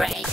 break.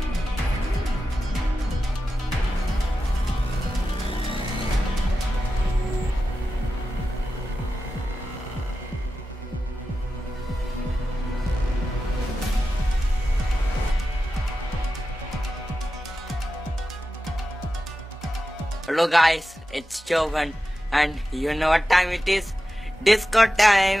Hello guys, it's Jovan and you know what time it is? Disco time!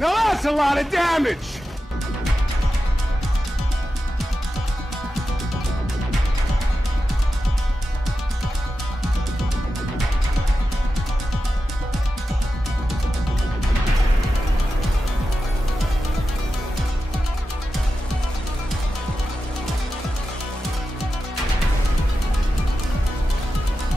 Now that's a lot of damage!